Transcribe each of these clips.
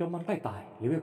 จนมันใกล้ตายเลเวล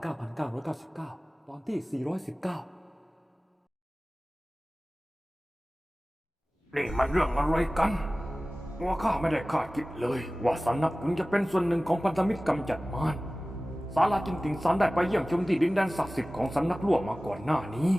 999,999 ตอนที่ 419 นี่มันเรื่องอะไรกันตัวข้าไม่ได้คาดคิดเลย ว่าสำนักคุณจะเป็นส่วนหนึ่งของพันธมิตรกำจัดมารสาราจินติงซันได้ไปเยี่ยมชมที่ดินแดนศักดิ์สิทธิ์ของสำนักล่วมาก่อนหน้านี้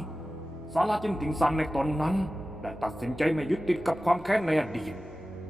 สาราจินติงซันในตอนนั้นได้ตัดสินใจไม่ยึดติดกับความแค้นในอดีต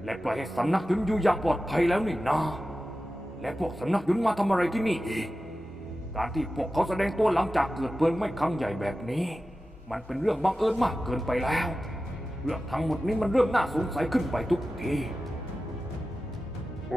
และปล่อยให้สำนักยุนอยู่อย่างปลอดภัยแล้วนี่นา และพวกสำนักยุนมาทำอะไรที่นี่อีก การที่พวกเขาแสดงตัวหลังจากเกิดเพลิงไหม้ครั้งใหญ่แบบนี้ มันเป็นเรื่องบังเอิญมากเกินไปแล้ว เรื่องทั้งหมดนี้มันเริ่มน่าสงสัยขึ้นไปทุกที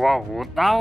ว่าหูเต้า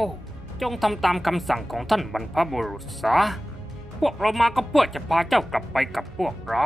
จงทำตามคำสั่งของท่านบรรพบุรุษซะพวกเรามาก็เพื่อจะพาเจ้ากลับไปกับพวกเรา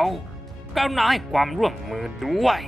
ก้าวหน้าให้ความร่วมมือด้วย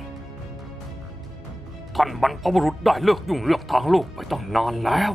ท่านบรรพบุรุษได้เลิกยุ่งเรื่องทางโลกไปตั้งนานแล้ว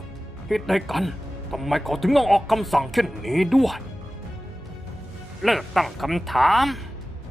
เหตุใดกันทำไมเขาถึงต้องออกคำสั่งเช่นนี้ด้วยเลิกตั้งคำถาม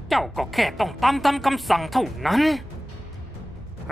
เจ้าก็แค่ต้องตามตามคำสั่งเท่านั้น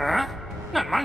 ฮะนั่นมัน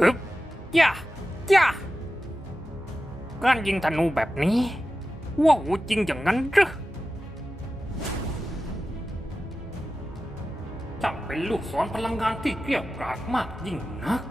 ฮึบย่าย่าการยิงธนูแบบนี้ว้าวจริงอย่างนั้นหรือ เป็นลูกศรพลังงานที่เกรียวกราดมากยิ่งนัก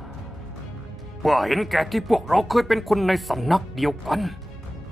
เพื่อเห็นแก่ที่พวกเราเคยเป็นคนในสำนักเดียวกัน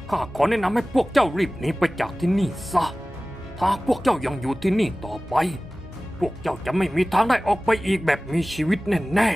ข้าขอแนะนำให้พวกเจ้ารีบหนีไปจากที่นี่ซะถ้าพวกเจ้ายังอยู่ที่นี่ต่อไป พวกเจ้าจะไม่มีทางได้ออกไปอีกแบบมีชีวิตแน่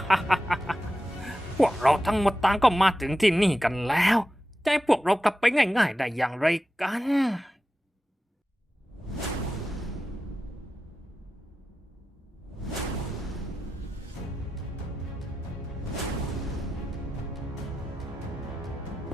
ๆ พวกเราทั้งหมดต่างก็มาถึงที่นี่กันแล้วจะให้พวกเรากลับไปง่าย ๆ ได้อย่างไรกัน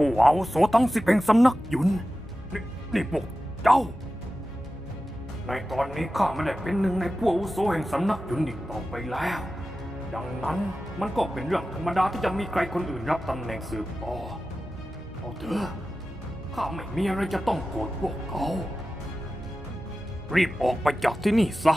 ผู้อาวุโสทั้งสิบแห่งสำนักหยุนนี่นี่พวกเจ้า ในตอนนี้ข้าไม่ได้เป็นหนึ่งในผู้อาวุโสแห่งสำนักหยุนอีกต่อไปแล้ว ดังนั้นมันก็เป็นเรื่องธรรมดาที่จะมีใครคนอื่นรับตำแหน่งสืบต่อเอาเถอะข้าไม่มีอะไรจะต้องโกรธพวกเขา รีบออกไปจากที่นี่ซะ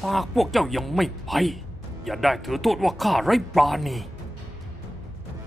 ถ้าหากพวกเจ้ายังไม่ไป อย่าได้ถือโทษว่าข้าไร้ปราณี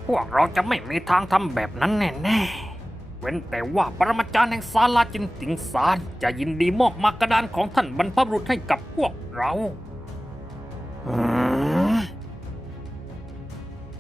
พวกเราจะไม่มีทางทำแบบนั้นแน่ๆ เว้นแต่ว่าปรมาจารย์แห่งศาลาจินติงซานจะยินดีมอบมากระดานของท่านบรรพบุรุษให้กับพวกเรา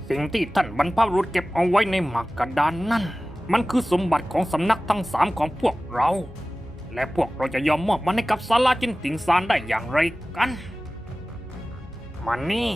สิ่งที่ท่านบรรพบุรุษเก็บเอาไว้ในหมากกระดานนั่น มันคือสมบัติของสำนักทั้งสามของพวกเรา และพวกเราจะยอมมอบมันให้กับศาลาจินติงซานได้อย่างไรกันมานี่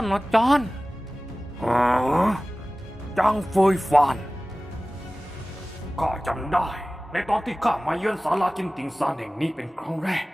ท่านอาจารย์จางเฟยฟานข้าจำได้ ในตอนที่ข้ามาเยือนศาลาจินติงซานแห่งนี้เป็นครั้งแรก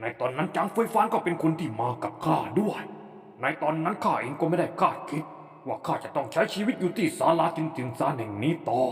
ในตอนนั้นจางเฟยฟานก็เป็นคนที่มากับข้าด้วย ในตอนนั้นข้าเองก็ไม่ได้คาดคิด ว่าข้าจะต้องใช้ชีวิตอยู่ที่ศาลาจินติงซานแห่งนี้ต่อ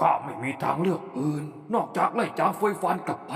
ข้าไม่มีทางเลือกอื่น นอกจากไล่จางเฟยฟานกลับไป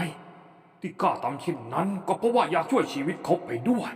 ที่ข้าทำเช่นนั้นก็เพราะว่าอยากช่วยชีวิตเขาไปด้วย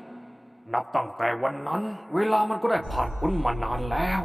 นับตั้งแต่วันนั้น เวลามันก็ได้ผ่านพ้นมานานแล้ว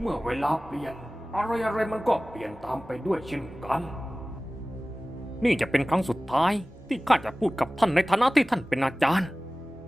เมื่อเวลาเปลี่ยน อะไรอะไรมันก็เปลี่ยนตามไปด้วยเช่นกัน นี่จะเป็นครั้งสุดท้ายที่ข้าจะพูดกับท่านในฐานะที่ท่านเป็นอาจารย์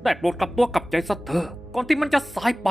ได้โปรดกลับตัวกลับใจซะเถอะก่อนที่มันจะสายไป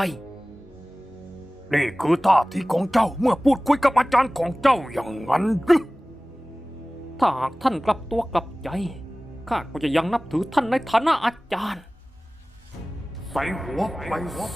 นี่คือท่าทีของเจ้าเมื่อพูดคุยกับอาจารย์ของเจ้าอย่างนั้นหรือถ้าหากท่านกลับตัวกลับใจข้าก็จะยังนับถือท่านในฐานะอาจารย์ ใส่หัวไปซะ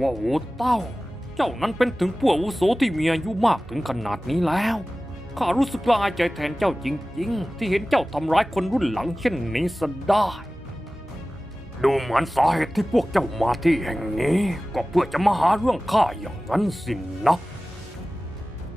ว่าโอ้เต้า เจ้านั้นเป็นถึงผู้อาวุโสที่มีอายุมากถึงขนาดนี้แล้ว ข้ารู้สึกละอายใจแทนเจ้าจริง ๆ ที่เห็นเจ้าทำร้ายคนรุ่นหลังเช่นนี้ซะได้ ดูเหมือนสาเหตุที่พวกเจ้ามาที่แห่งนี้ ก็เพื่อจะมาหาเรื่องข้าอย่างนั้นสินนะ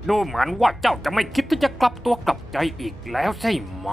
ดูเหมือนว่าเจ้าจะไม่คิดที่จะกลับตัวกลับใจอีกแล้วใช่ไหม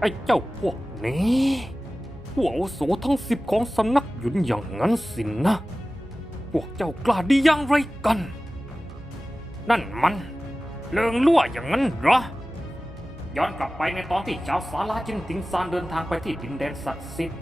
ไอ้เจ้าพวกนี้ผู้อาวุโสทั้งสิบของสำนักหยุนอย่างนั้นสินนะ พวกเจ้ากล้าดีอย่างไรกัน นั่นมัน เลิงลั่วอย่างนั้นเหรอ ย้อนกลับไปในตอนที่เจ้าสาลาจินติงซานเดินทางไปที่ดินแดนศักดิ์สิทธิ์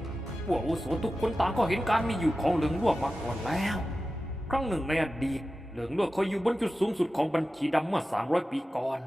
พวกอุโสทุกคนต่างก็เห็นการมีอยู่ของเลืองลั่วมาก่อนแล้ว ครั้งหนึ่งในอดีตเหลืองล่วเคยอยู่บนจุดสูงสุดของบัญชีดำเมื่อ 300 ปีก่อน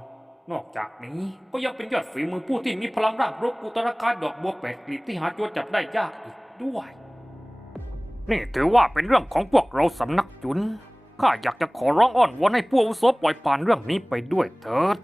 นอกจากนี้ก็ยังเป็นยอดฝีมือผู้ที่มีพลังร่างรบกุตรกายดอกบัวแปดกลีบที่หาตัวจับได้ยากอีกด้วย นี่ถือว่าเป็นเรื่องของพวกเราสำนักจุน ข้าอยากจะขอร้องอ้อนวอนให้ผู้อาวุโสปล่อยผ่านเรื่องนี้ไปด้วยเถิด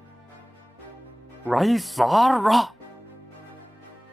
ไรสาระ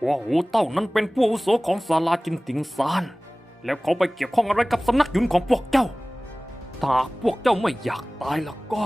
ว่าหูเต้านั้นเป็นผู้อาวุโสของศาลาจินติงซาน แล้วเขาไปเกี่ยวข้องอะไรกับสำนักยุนของพวกเจ้า ถ้าพวกเจ้าไม่อยากตายแล้วก็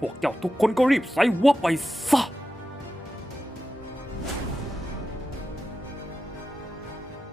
พวกเจ้าทุกคนก็รีบใส่หัวไปซะ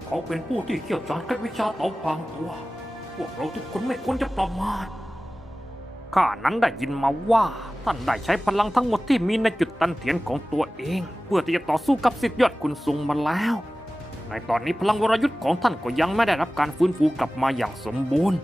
เขาเป็นผู้ที่เขี่ยวชาญกับวิชาเตาพรางตัว พวกเราทุกคนไม่ควรจะประมาทข้านั้นได้ยินมาว่า ท่านได้ใช้พลังทั้งหมดที่มีในจุดตันเถียนของตัวเอง เพื่อที่จะต่อสู้กับสิทธิยอดคุณซุงมาแล้ว ในตอนนี้พลังวรยุทธ์ของท่านก็ยังไม่ได้รับการฟื้นฟูกลับมาอย่างสมบูรณ์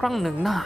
ครั้งหนึ่งหน้า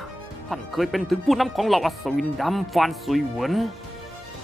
ท่านเคยเป็นถึงผู้นำของเหล่าอัศวินดำฟานซุยเหวิน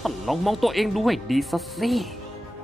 ท่านลองมองตัวเองดูให้ดีสักสิ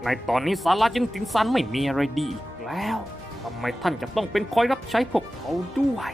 ในตอนนี้ศาลาจินติงซานไม่มีอะไรดีอีก แล้วทำไมท่านจะต้องเป็นคอยรับใช้พวกเขาด้วย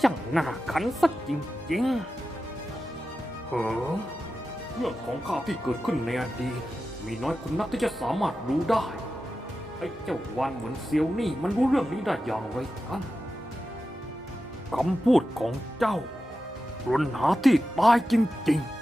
ช่างน่าขันสักจริงๆเฮ้อเรื่องของข้าที่เกิดขึ้นในอดีตมีน้อยคนนักที่จะสามารถรู้ได้ไอ้เจ้าวานเหมือนเซียวนี่มันรู้เรื่องนี้ได้อย่างไรกันคำพูดของเจ้ารุนหาที่ตายจริงๆ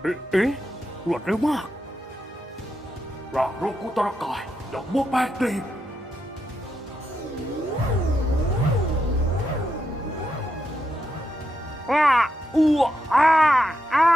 เอ๊ะเอ๊ะ รวดเร็วมากรางโรกุตระกาย ดอกบัวแปดกลีบอ้าอ้วอ้าอ้า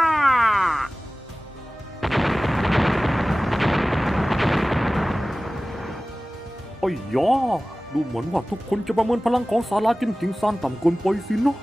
ไอ้ยาดูเหมือนว่าทุกคนจะประเมินพลังของสาราจินติงซานต่ำเกินไปสินะ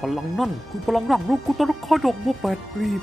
พลังนั่นคือพลังร่างรูปกุตรคาดอกบัวแปดกรีบ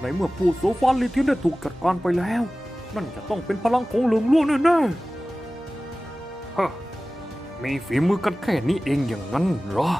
ในเมื่อผู้โซฟานลีเทียนได้ถูกจัดการไปแล้ว นั่นจะต้องเป็นพลังของเหลืองล้วนแน่เฮ้อมีฝีมือกันแค่นี้เองอย่างนั้นเหรอ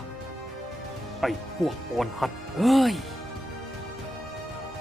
ไอ้พวกอ่อนหัดเอ้ย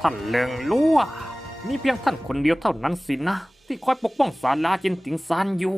ท่านเหลิงลั่วมีเพียงท่านคนเดียวเท่านั้นสินะ ที่คอยปกป้องศาลาจินติงซานอยู่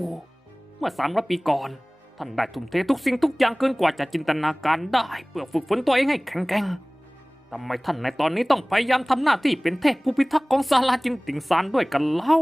เมื่อสามร้อยปีก่อน ท่านได้ทุ่มเททุกสิ่งทุกอย่างเกินกว่าจะจินตนาการได้ เพื่อฝึกฝนตัวเองให้แข็งแกร่ง ทำไมท่านในตอนนี้ต้องพยายามทำหน้าที่เป็นเทพผู้พิทักษ์ของศาลาจินติงซานด้วยกันเล่า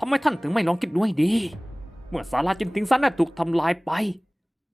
ทำไมท่านถึงไม่ลองคิดด้วยดี เมื่อศาลาจินติงซานได้ถูกทำลายไป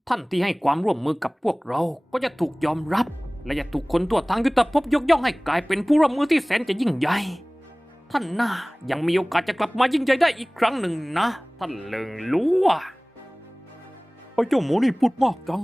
ท่านที่ให้ความร่วมมือกับพวกเราก็จะถูกยอมรับ และจะถูกคนทั่วทางยุทธภพยกย่องให้กลายเป็นผู้ร่วมมือที่แสนจะยิ่งใหญ่ ท่านน่ายังมีโอกาสจะกลับมายิ่งใหญ่ได้อีกครั้งหนึ่งนะ ท่านเลิงลัวๆไอ้เจ้าหมูนี่พูดมากจัง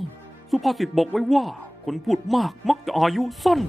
สุภาษิตบอกไว้ว่า คนพูดมากมักจะอายุสั้น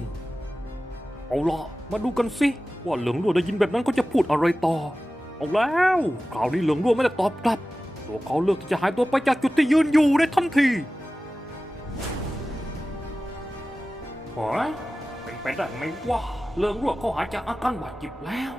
เอาละมาดูกันสิ ว่าเหลืองล้วได้ยินแบบนั้นเขาจะพูดอะไรต่อ เอาแล้วคราวนี้เหลืองล้วไม่ได้ตอบกลับ ตัวเขาเลือกที่จะหายตัวไปจากจุดที่ยืนอยู่ในทันทีเฮ้ยเป็นไปได้ไหมว่าเหลิงรั่วเขาหายจากอาการบาดเจ็บแล้ว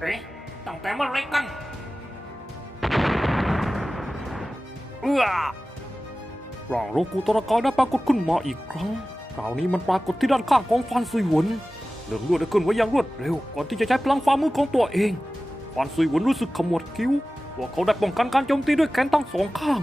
เอ๊ะตั้งแต่เมื่อไรกัน เอื้อร่างโรกุตระกายได้ปรากฏขึ้นมาอีกครั้ง คราวนี้มันปรากฏที่ด้านข้างของฟานซุยหวนเลืองรวดได้ขึ้นไว้อย่างรวดเร็ว ก่อนที่จะใช้พลังฝ่ามือของตัวเองฟานซุยหวนรู้สึกขมวดคิ้วว่าเขาได้ป้องกันการโจมตีด้วยแขนทั้งสองข้าง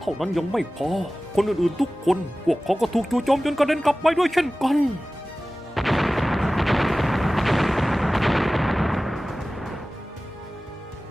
เท่านั้นยังไม่พอ คนอื่นๆทุกคน พวกเขาก็ถูกจู่โจมจนกระเด็นกลับไปด้วยเช่นกัน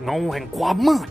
เงาแห่งความมืด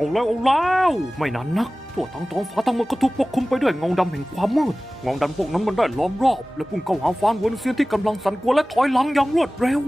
เอาแล้วเอาแล้วไม่นานนักทั่วทั้งท้องฟ้าทั้งหมดก็ถูกปกคลุมไปด้วยเงาดำแห่งความมืดเงาดำพวกนั้นมันได้ล้อมรอบ และพุ่งเข้าหาฟานเวนเซียนที่กำลังสั่นกลัวและถอยหลังอย่างรวดเร็ว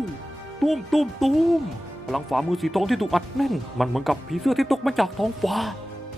ตุ้มตุ้มตุ้มพลังฝ่ามือสีทองที่ถูกอัดแน่น มันเหมือนกับผีเสื้อที่ตกมาจากท้องฟ้า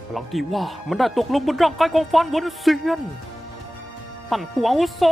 พลังที่ว่ามันได้ตกลงบนร่างกายของฟานเวนเซียนท่านผู้อาวุโส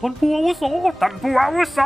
ท่านผู้อาวุโสท่านผู้อาวุโส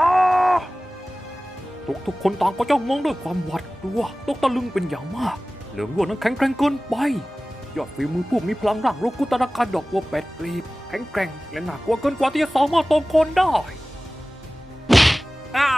ทุกทุกคนต่างก็จ้องมองด้วยความหวาดกลัวตกตะลึงเป็นอย่างมาก เหลืองร่วนนั้นแข็งแกร่งเกินไป ยอดฝีมือผู้มีพลังร่างโรกุตนาการดอกบัวแปดกลีบแข็งแกร่งและหน่ากลัวเกินกว่าที่จะสามารถตองคนได้อ้า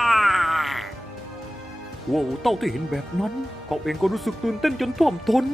ว้าวเต้าที่เห็นแบบนั้น เขาเองก็รู้สึกตื่นเต้นจนท่วมทน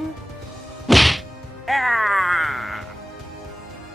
อ้า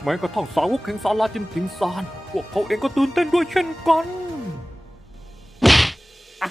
แม้กระทั่งสาวกแห่งศาลาจินถิงซาน พวกเขาเองก็ตื่นเต้นด้วยเช่นกัน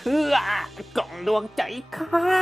เฮือกล่องดวงใจข้า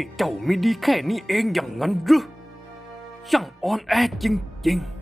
นี่เจ้าไม่ดีแค่นี้เองอย่างนั้นหรือช่างอ่อนแอจริงๆ